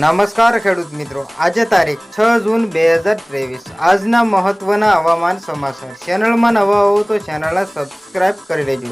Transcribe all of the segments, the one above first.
નમસ્કાર ખેડૂત મિત્રો. આજે તારીખ છ જૂન બે હજાર ત્રેવીસ. આજના મહત્વના હવામાન સમાચાર. ચેનલમાં નવા હોવ તો ચેનલને સબસ્ક્રાઇબ કરી લેજો.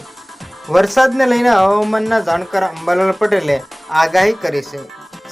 વરસાદને લઈને હવામાનના જાણકાર અંબાલાલ પટેલે આગાહી કરી છે.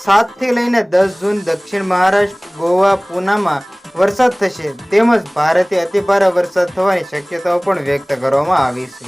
સાતથી લઈને દસ જૂન દક્ષિણ મહારાષ્ટ્ર, ગોવા, પૂનામાં વરસાદ થશે. તેમજ ભારતે અતિભારે વરસાદ થવાની શક્યતાઓ પણ વ્યક્ત કરવામાં આવી છે.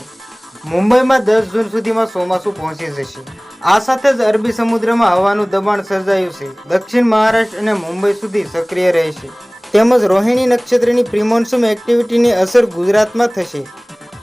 મુંબઈમાં દસ જૂન સુધીમાં ચોમાસું પહોંચી જશે. આ સાથે જ અરબી સમુદ્રમાં હવાનું દબાણ સર્જાયું છે. દક્ષિણ મહારાષ્ટ્ર અને મુંબઈ સુધી સક્રિય રહેશે. તેમજ રોહિણી નક્ષત્રની પ્રિમોન્સુમ એક્ટિવિટીની અસર ગુજરાતમાં થશે.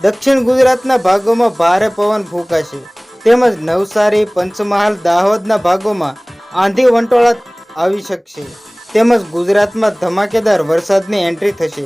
દક્ષિણ ગુજરાતના ભાગોમાં ભારે પવન ફૂંકાશે. તેમજ નવસારી, પંચમહાલ, દાહોદના ભાગોમાં આંધી વંટોળા આવી શકશે. તેમજ ગુજરાતમાં ધમાકેદાર વરસાદની એન્ટ્રી થશે.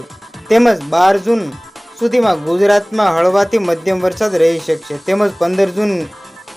તેમજ બાર જૂન સુધીમાં ગુજરાતમાં હળવાથી મધ્યમ વરસાદ રહી શકશે. તેમજ પંદર જૂન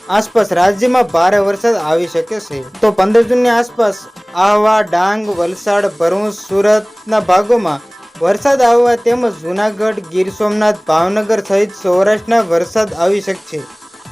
આસપાસ રાજ્યમાં ભારે વરસાદ આવી શકે છે. તો પંદર જૂનની આસપાસ આહવા, ડાંગ, વલસાડ, ભરૂચ, સુરતના ભાગોમાં વરસાદ આવવા તેમજ જૂનાગઢ, ગીર સોમનાથ, ભાવનગર સહિત સૌરાષ્ટ્રના વરસાદ આવી શકશે.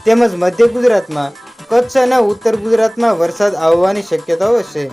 તેમજ મધ્ય ગુજરાતમાં કચ્છ અને ઉત્તર ગુજરાતમાં વરસાદ આવવાની શક્યતાઓ છે.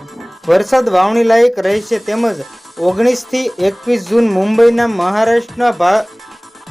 વરસાદ વાવણી લાયક રહેશે તેમજ ઓગણીસથી એકવીસ જૂન મુંબઈના મહારાષ્ટ્રના ભા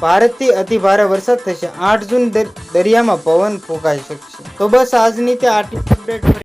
ભારતથી અતિ ભારે વરસાદ થશે. આઠ જૂન દરિયામાં પવન ફૂંકાઈ શકશે. તો બસ આજની તે આટલી અપડેટ